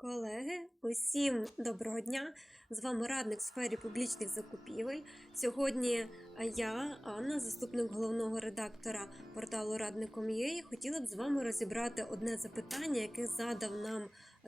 Колеги, усім доброго дня! З вами радник в сфері публічних закупівель. Сьогодні е, я, Анна, заступник головного редактора порталу Радником.ua, хотіла б з вами розібрати одне запитання, яке задав нам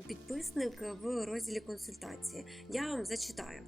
підписник в розділі консультації. Я вам зачитаю.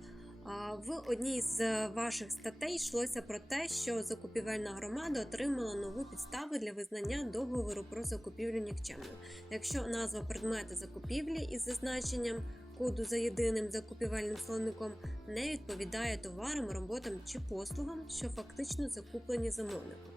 В одній з ваших статей йшлося про те, що закупівельна громада отримала нову підставу для визнання договору про закупівлю нікчемною. Якщо назва предмета закупівлі із зазначенням коду за єдиним закупівельним словником не відповідає товарам, роботам чи послугам, що фактично закуплені замовником.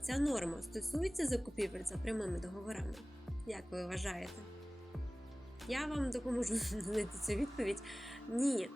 Ця норма стосується закупівель за прямими договорами. Як ви вважаєте? Я вам допоможу знайти цю відповідь. Ні, е,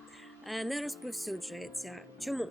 не розповсюджується. Чому?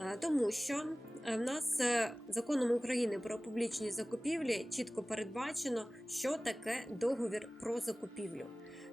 Е, Тому що е, в нас е, законом України про публічні закупівлі чітко передбачено, що таке договір про закупівлю.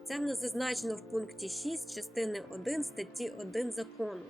Це в нас зазначено в пункті 6 частини 1 статті 1 закону.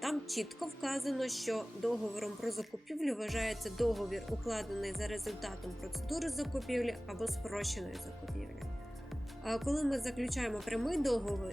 Там чітко вказано, що договором про закупівлю вважається договір, укладений за результатом процедури закупівлі або спрощеної закупівлі. Коли ми заключаємо прямий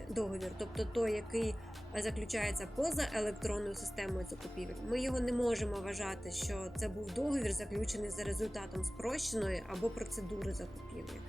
договір, тобто той, який заключається поза електронною системою закупівель, ми його не можемо вважати, що це був договір, заключений за результатом спрощеної або процедури закупівлі.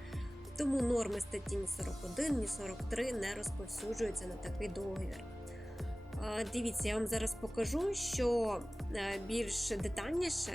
Тому норми статті ні 41, ні 43 не розповсюджуються на такий договір. Дивіться, я вам зараз покажу, що е, більш детальніше,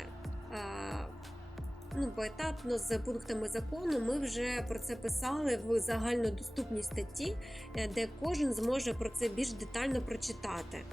ну, поетапно з пунктами закону, ми вже про це писали в загальнодоступній статті, е, де кожен зможе про це більш детально прочитати.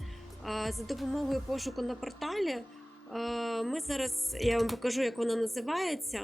За допомогою пошуку на порталі е, ми зараз я вам покажу, як вона називається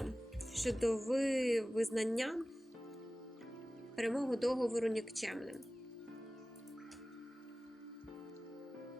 щодо визнання прямого договору нікчемним.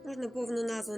Можна повну назву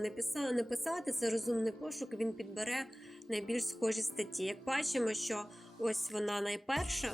не писати, це розумний пошук, він підбере найбільш схожі статті. Як бачимо, що ось вона найперша.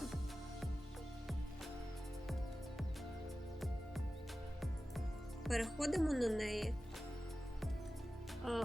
Переходимо на неї.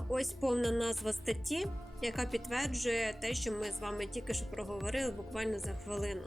Ось повна назва статті, яка підтверджує те, що ми з вами тільки що проговорили буквально за хвилину.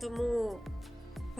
Тому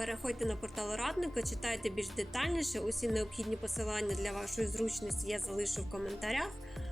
переходьте на портал радника, читайте більш детальніше. Усі необхідні посилання для вашої зручності я залишу в коментарях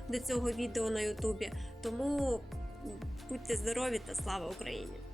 до цього відео на Ютубі. Тому будьте здорові та слава Україні!